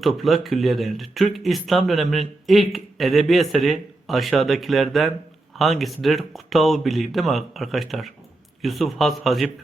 bu topluluğa külliye denildi. Türk İslam döneminin ilk edebi eseri aşağıdakilerden hangisidir? Kutav Bili değil mi arkadaşlar? Yusuf Has Hacip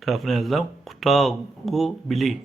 tarafına yazılan Kutavu Bili.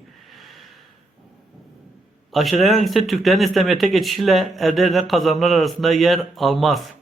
Aşağıda hangisi Türklerin İslamiyet'e geçişiyle elde edilen kazanımlar arasında yer almaz?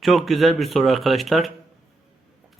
Çok güzel bir soru arkadaşlar.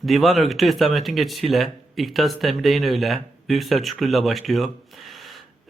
Divan örgütü İslamiyet'in geçişiyle, iktidar sistemi de yine öyle. Büyük Selçuklu ile başlıyor.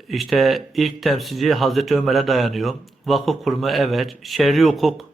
İşte ilk temsilci Hazreti Ömer'e dayanıyor. Vakıf kurumu evet. Şer'i hukuk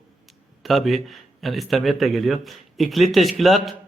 tabi yani İslamiyet de geliyor. İkili teşkilat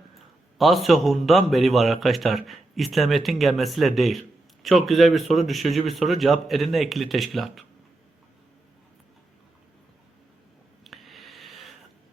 Asya Hun'dan beri var arkadaşlar. İslamiyet'in gelmesiyle değil. Çok güzel bir soru, düşürücü bir soru. Cevap Edirne ikili teşkilat.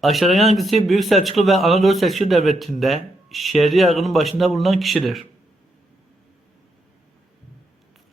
Aşağıdaki hangisi Büyük Selçuklu ve Anadolu Selçuklu Devleti'nde şer'i yargının başında bulunan kişidir?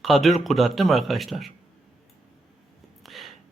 Kadir Kudat değil mi arkadaşlar?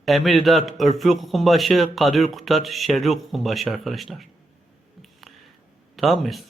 Emir İdat örfü hukukun başı, Kadir Kudat şer'i hukukun başı arkadaşlar. Tamam mıyız?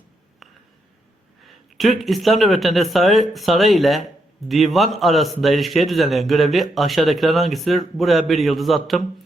Türk İslam Devleti'nde saray, saray ile divan arasında ilişkileri düzenleyen görevli aşağıdakilerden hangisidir? Buraya bir yıldız attım.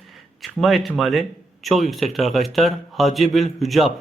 Çıkma ihtimali çok yüksektir arkadaşlar. Hacı Bil Hücab.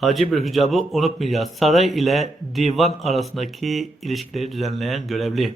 Hacı Bil Hücab'ı unutmayacağız. Saray ile divan arasındaki ilişkileri düzenleyen görevli.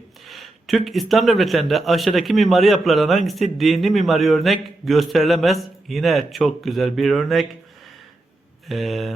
Türk İslam devletlerinde aşağıdaki mimari yapılardan hangisi dini mimari örnek gösterilemez? Yine çok güzel bir örnek. Ee,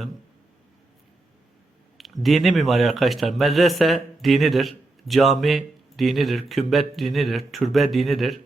dini mimari arkadaşlar. Medrese dinidir. Cami dinidir. Kümbet dinidir. Türbe dinidir.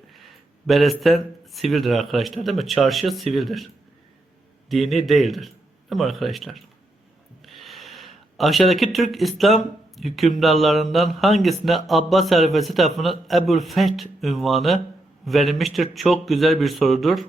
Beresten sivildir arkadaşlar değil mi? Çarşı sivildir. Dini değildir. Değil mi arkadaşlar? Aşağıdaki Türk İslam hükümdarlarından hangisine Abbas halifesi tarafından Ebul Feth ünvanı verilmiştir? Çok güzel bir sorudur.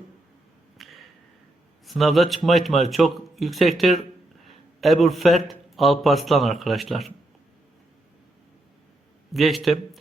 Sınavda çıkma ihtimali çok yüksektir. Ebul Feth Alparslan arkadaşlar. Geçtim.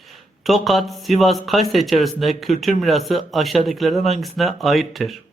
Tokat, Sivas, Kayseri çevresinde kültür mirası aşağıdakilerden hangisine aittir?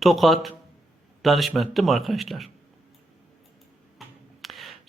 Tokat, danışment değil mi arkadaşlar?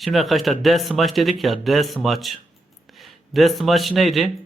Şimdi arkadaşlar D smaç dedik ya D smaç. D smaç neydi?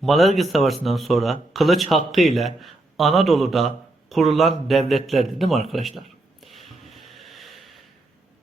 Malazgirt Savaşı'ndan sonra kılıç hakkı ile Anadolu'da kurulan devletlerdi değil mi arkadaşlar?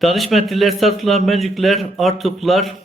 Danışmentliler, Sartılar, Mencükler, Artuklar,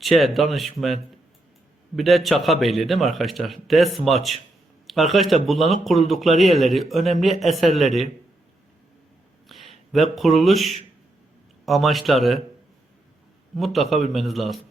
Ç, Danışment, bir de Çakabeyli değil mi arkadaşlar? D smaç. Arkadaşlar bunların kuruldukları yerleri, önemli eserleri ve kuruluş amaçları mutlaka bilmeniz lazım.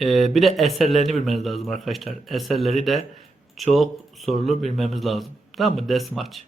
Ee, bir de eserlerini bilmeniz lazım arkadaşlar. Eserleri de çok sorulu bilmemiz lazım. Tamam mı? Desmaç.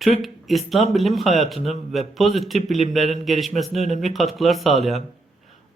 Türk İslam bilim hayatının ve pozitif bilimlerin gelişmesine önemli katkılar sağlayan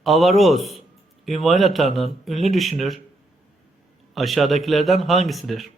Avaroz ünvanıyla tanınan ünlü düşünür aşağıdakilerden hangisidir?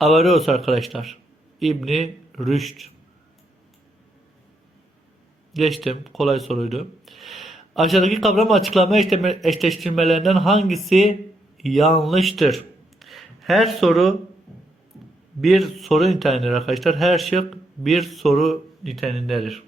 Avaroz arkadaşlar. İbni Rüşd. Geçtim. Kolay soruydu. Aşağıdaki kavram açıklama eşleştirmelerinden hangisi yanlıştır? Her soru bir soru niteliğindedir arkadaşlar. Her şık bir soru niteliğindedir.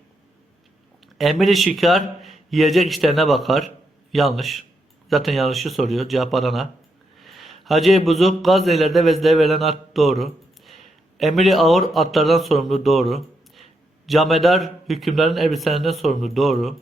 Emir şikar yiyecek işlerine bakar. Yanlış. Zaten yanlışı soruyor. Cevap Adana. Hacı Buzuk Gaznelerde vezlere verilen at doğru. Emiri ağır atlardan sorumlu doğru. Camedar hükümlerin elbiselerinden sorumlu doğru.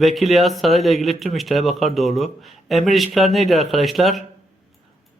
Vekil Yaz sarayla ilgili tüm işlere bakar doğru. Emir işgal neydi arkadaşlar?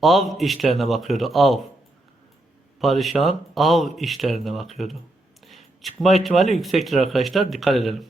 Av işlerine bakıyordu. Av. Padişahın av işlerine bakıyordu. Çıkma ihtimali yüksektir arkadaşlar. Dikkat edelim.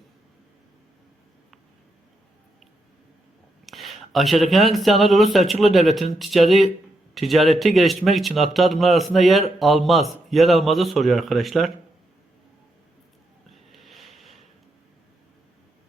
Aşağıdaki hangisi Anadolu Selçuklu Devleti'nin ticari ticareti geliştirmek için attığı adımlar arasında yer almaz? Yer almazı soruyor arkadaşlar.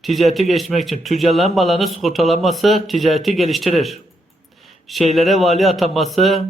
Ticareti geliştirmek için tüccarların mallarını skortalanması ticareti geliştirir. Şeylere vali atanması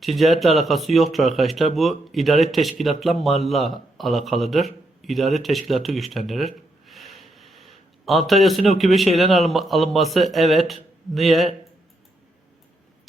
ticaretle alakası yoktur arkadaşlar. Bu idare teşkilatla malla alakalıdır. İdare teşkilatı güçlendirir. Antalya Sinop gibi şeylerin alınma- alınması evet. Niye?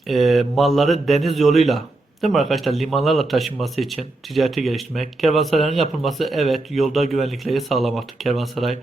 Ee, malları deniz yoluyla değil mi arkadaşlar? Limanlarla taşınması için ticareti geliştirmek. Kervansarayın yapılması evet. Yolda güvenlikleri sağlamaktır kervansaray.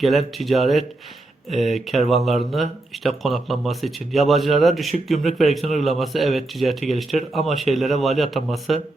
Gelen ticaret e, kervanlarını işte konaklanması için. Yabancılara düşük gümrük vergisini uygulaması evet ticareti geliştirir ama şeylere vali atanması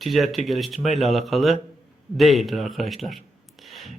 ticareti geliştirme ile alakalı değildir arkadaşlar.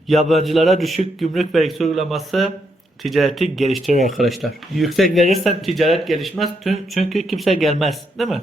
Yabancılara düşük gümrük vergisi uygulaması ticareti geliştirir arkadaşlar. Yüksek verirsen ticaret gelişmez çünkü kimse gelmez değil mi?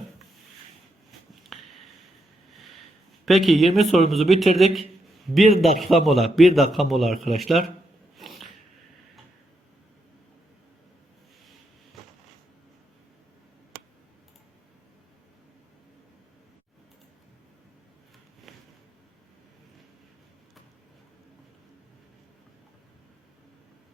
Peki 20 sorumuzu bitirdik. 1 dakika mola. 1 dakika mola arkadaşlar.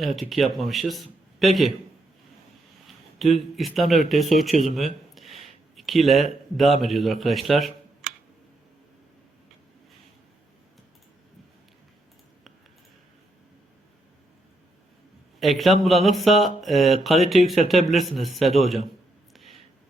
Evet iki yapmamışız. Peki. Dün İslam devletleri soru çözümü 2 ile devam ediyoruz arkadaşlar. Ekran bulanıksa e, kaliteyi yükseltebilirsiniz Sede hocam.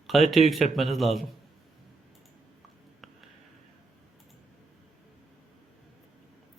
Kaliteyi yükseltmeniz lazım.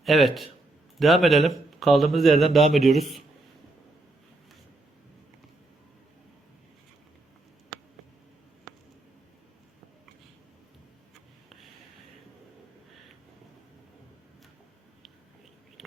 Evet. Devam edelim. Kaldığımız yerden devam ediyoruz.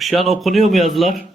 Şu an okunuyor mu yazılar?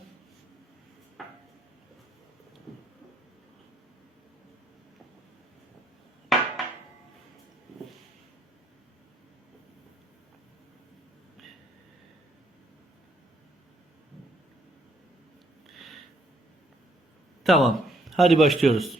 Tamam. Hadi başlıyoruz.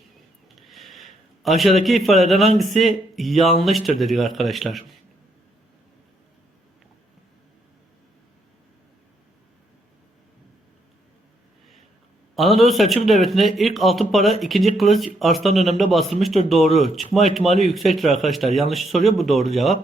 Aşağıdaki ifadelerden hangisi yanlıştır dedik arkadaşlar. Anadolu Selçuklu Devleti'nde ilk altın para ikinci kılıç Arslan döneminde basılmıştır. Doğru. Çıkma ihtimali yüksektir arkadaşlar. Yanlış soruyor bu doğru cevap.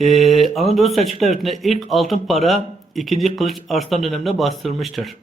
Ee, Anadolu Selçuklu Devleti'nde ilk altın para ikinci kılıç Arslan döneminde bastırılmıştır.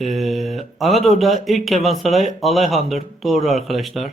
Ee, Anadolu'da ilk kervansaray Alayhan'dır. Doğru arkadaşlar.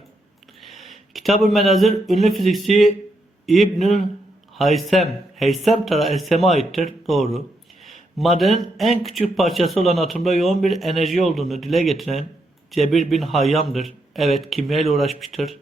Kitab-ı Menazir ünlü fizikçi İbnül Haysem, Heysem Tara Essem'e aittir. Doğru. Madenin en küçük parçası olan atomda yoğun bir enerji olduğunu dile getiren Cebir bin Hayyam'dır. Evet kimya ile uğraşmıştır.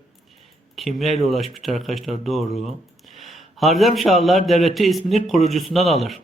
Kimya ile uğraşmıştır arkadaşlar. Doğru. Harzemşahlar devleti ismini kurucusundan alır.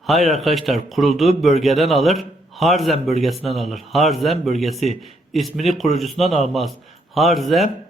Hayır arkadaşlar kurulduğu bölgeden alır. Harzem bölgesinden alır. Harzem bölgesi ismini kurucusundan almaz. Harzem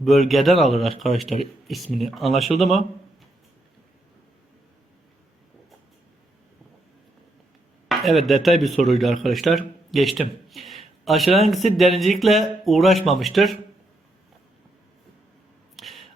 bölgeden alır arkadaşlar ismini. Anlaşıldı mı? Evet detay bir soruydu arkadaşlar. Geçtim. Aşağıdan hangisi denizcilikle uğraşmamıştır?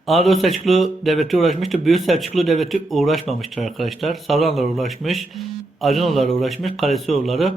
Anadolu Selçuklu Devleti uğraşmıştır. Büyük Selçuklu Devleti uğraşmamıştır arkadaşlar. Savranlar uğraşmış. Acınoğulları uğraşmış. Kalesioğulları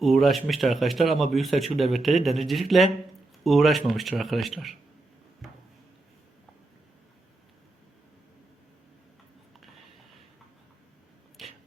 uğraşmıştır arkadaşlar. Ama Büyük Selçuklu Devletleri denizcilikle uğraşmamıştır arkadaşlar.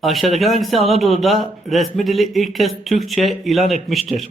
Aşağıdaki hangisi Anadolu'da resmi dili ilk kez Türkçe ilan etmiştir?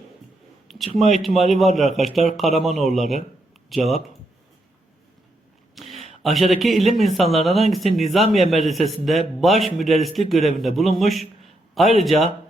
Çıkma ihtimali vardır arkadaşlar. Karamanoğulları. Cevap. Aşağıdaki ilim insanlarından hangisi Nizamiye Medresesi'nde baş müderrislik görevinde bulunmuş? Ayrıca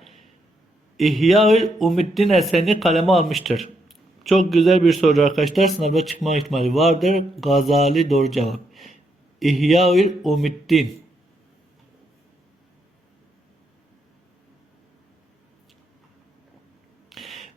İhya-ül Umuddin eserini kaleme almıştır. Çok güzel bir soru arkadaşlar. Sınavda çıkma ihtimali vardır. Gazali doğru cevap. İhya-ül Umuddin.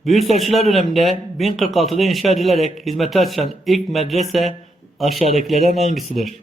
Büyük Selçuklar döneminde 1046'da inşa edilerek hizmete açılan ilk medrese aşağıdakilerden hangisidir?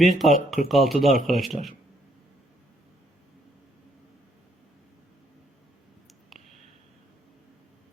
1046'da arkadaşlar.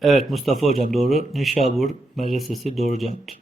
Evet Mustafa hocam doğru. Nişabur medresesi doğru cevaptı.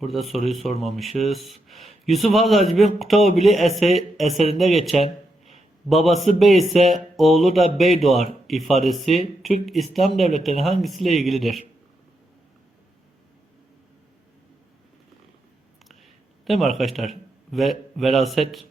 Burada soruyu sormamışız. Yusuf Hazarcı'nın Kutavubili eser, eserinde geçen babası bey ise oğlu da bey doğar ifadesi Türk İslam devletlerinin hangisiyle ilgilidir? Değil mi arkadaşlar? Ve veraset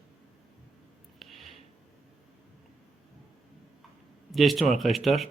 Geçtim arkadaşlar.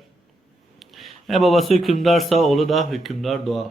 E babası hükümdarsa oğlu da hükümdar doğar.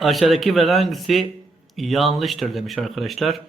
Aşağıdaki ve hangisi yanlıştır demiş arkadaşlar.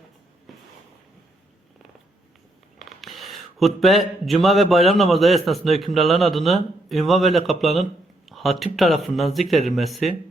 Hutbe, cuma ve bayram namazları esnasında hükümdarların adını ünvan ve lakaplarının hatip tarafından zikredilmesi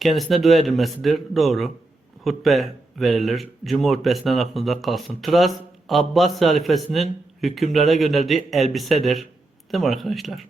kendisine dua edilmesidir. Doğru. Hutbe verilir. Cuma hutbesinden aklınızda kalsın. Tıras, Abbas halifesinin hükümdara gönderdiği elbisedir. Değil mi arkadaşlar?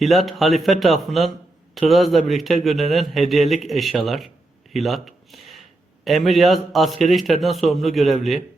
Hilat, halife tarafından tırazla birlikte gönderilen hediyelik eşyalar. Hilat. Emir Yaz, askeri işlerden sorumlu görevli.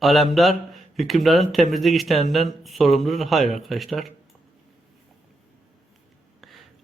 Alemdar, hükümdarın temizlik işlerinden sorumludur. Hayır arkadaşlar.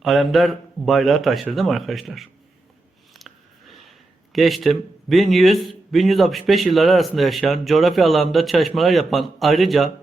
Alemdar bayrağı taşır değil mi arkadaşlar? Geçtim. 1100-1165 yılları arasında yaşayan, coğrafya alanında çalışmalar yapan ayrıca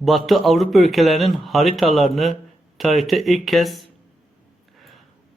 Batı Avrupa ülkelerinin haritalarını tarihte ilk kez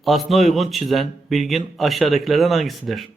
aslına uygun çizen bilgin aşağıdakilerden hangisidir?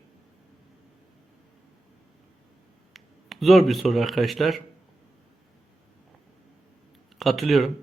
Zor bir soru arkadaşlar. Katılıyorum.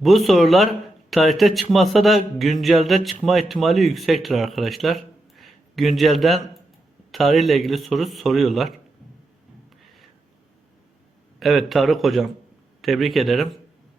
Bu sorular tarihte çıkmasa da güncelde çıkma ihtimali yüksektir arkadaşlar. Güncelden tarihle ilgili soru soruyorlar. Evet Tarık hocam tebrik ederim.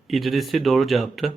İdris'i doğru cevaptı.